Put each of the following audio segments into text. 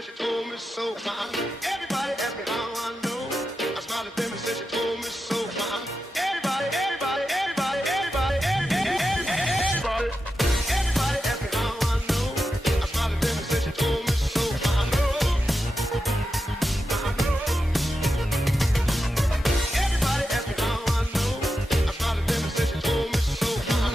positions.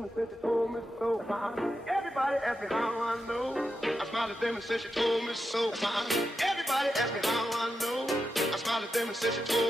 them and said she told me so. Everybody asked me how I know. I smiled at them and said she told me so. Everybody asked me how I know. I smiled at them and said she told me so.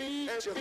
Angel.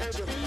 Angel.